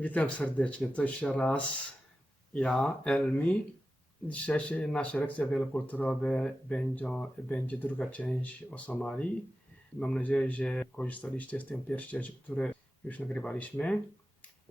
Witam serdecznie. To jeszcze raz ja, Elmi. Dzisiejsza nasza lekcja wielokulturowa będzie, będzie druga część o Somalii. Mam nadzieję, że korzystaliście z tej pierwszej części, które już nagrywaliśmy.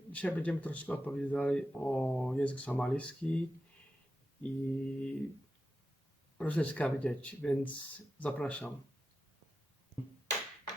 Dzisiaj będziemy troszeczkę odpowiadali o język somalijski i różne ciekawe rzeczy, więc zapraszam.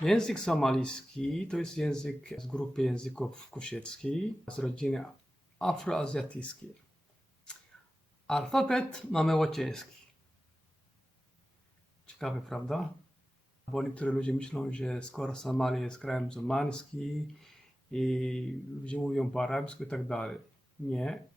Język somalijski to jest język z grupy języków kusieckiej, z rodziny afroazjatyckiej. Alfabet mamy łaciński. Ciekawe, prawda? Bo niektórzy ludzie myślą, że skoro Somalia jest krajem muzułmańskim i ludzie mówią po arabsku i tak dalej. Nie.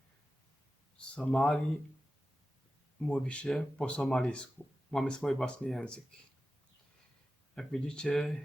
W Somalii mówi się po somalijsku. Mamy swój własny język. Jak widzicie,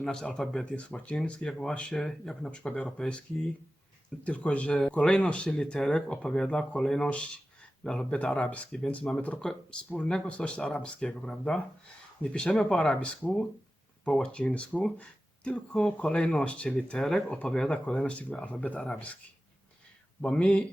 nasz alfabet jest łaciński, jak wasze, jak na przykład europejski. Tylko, że kolejność literek opowiada kolejność alfabetu arabskiego, więc mamy trochę wspólnego coś arabskiego, prawda? Nie piszemy po arabsku, po łacińsku, tylko kolejność literek opowiada kolejność alfabetu arabskiego. Bo my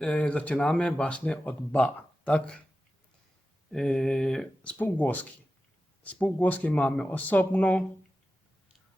e, zaczynamy właśnie od ba, tak? E, spółgłoski. Spółgłoski mamy osobno,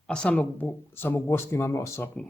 a samogło- samogłoski mamy osobno.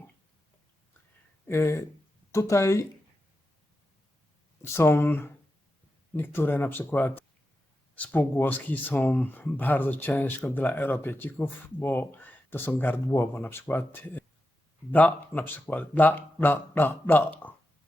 Y, Tutaj są niektóre na przykład spółgłoski są bardzo ciężko dla Europejczyków, bo to są gardłowo, na przykład y, da, na przykład da, da, da, da,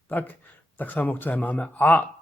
tak? Tak samo tutaj mamy a,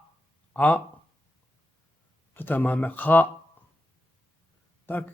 a, tutaj mamy ha, tak?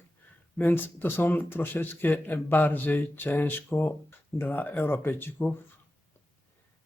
Więc to są troszeczkę bardziej ciężko dla Europejczyków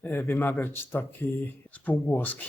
e, wymawiać takie spółgłoski.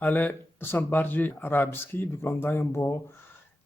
Ale to są bardziej arabskie, wyglądają, bo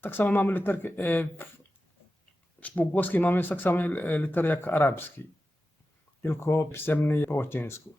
tak samo mamy literkę, e, w- spółgłoski mamy tak samo e, litery jak arabski, tylko pisemny po łacińsku.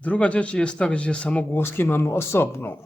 Druga rzecz jest tak, że samogłoski mamy osobno.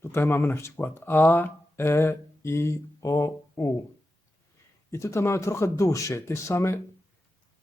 Tutaj mamy na przykład A, E, I, O, U. I tutaj mamy trochę dłuższe, te same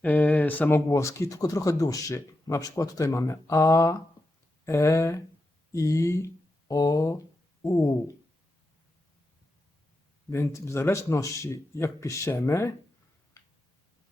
e, samogłoski, tylko trochę dłuższe. Na przykład tutaj mamy A, E, I, O, U. Więc w zależności jak piszemy,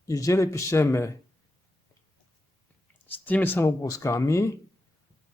jeżeli piszemy z tymi samogłoskami,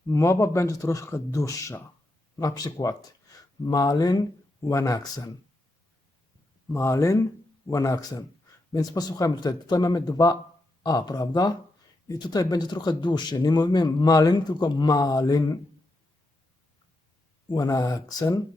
mowa będzie troszkę dłuższa. Na przykład Malin Wanaksen. Malin Wanaksen. Więc posłuchajmy tutaj. Tutaj mamy dwa A, prawda? I tutaj będzie trochę dłuższe. Nie mówimy Malin, tylko Malin Wanaksen,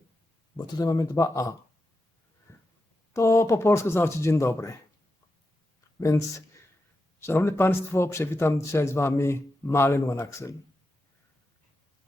bo tutaj mamy dwa A. To po polsku znaczy dzień dobry. Więc, Szanowni Państwo, przywitam dzisiaj z Wami Malin Wanaksen.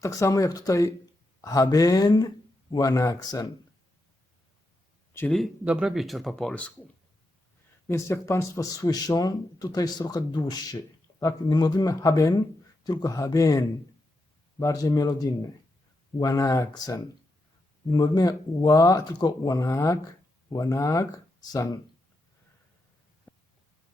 Tak samo jak tutaj haben wanaksen, czyli dobry wieczór po polsku. Więc jak Państwo słyszą, tutaj jest trochę dłuższy. Tak? Nie mówimy haben, tylko haben, bardziej melodijny. Wanaksen. Nie mówimy wa, tylko wanak, wanaksen.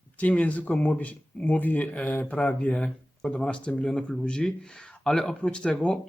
W tym języku mówi, mówi e, prawie 12 milionów ludzi, ale oprócz tego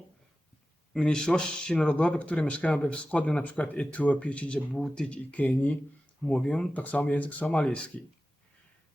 mniejszości narodowe, które mieszkają we wschodniej, przykład Etiopii, czy Djibouti, i Kenii, mówią tak samo język somalijski.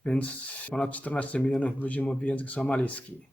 Więc ponad 14 milionów ludzi mówi język somalijski.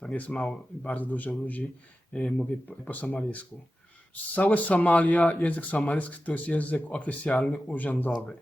To nie jest mało, bardzo dużo ludzi e, mówi po, somalijsku. Cała Somalia, język somalijski to jest język oficjalny, urzędowy.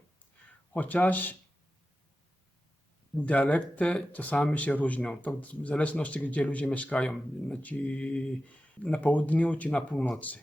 Chociaż dialekty czasami się różnią. To w zależności, gdzie ludzie mieszkają, czy na południu, czy na północy.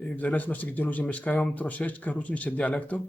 I W zależności, gdzie ludzie mieszkają, troszeczkę różni się dialektów,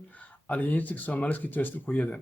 ale język somalijski to jest tylko jeden.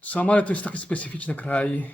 Somalia to jest taki specyficzny kraj,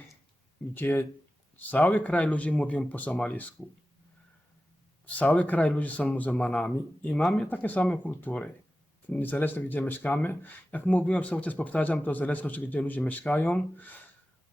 gdzie cały kraj ludzi mówią po somalijsku. Cały kraj ludzi są muzułmanami i mamy takie same kultury. Niezależnie gdzie mieszkamy. Jak mówiłem, cały czas powtarzam, to w zależności gdzie ludzie mieszkają,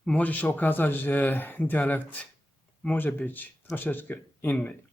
może się okazać, że dialekt może być troszeczkę inny.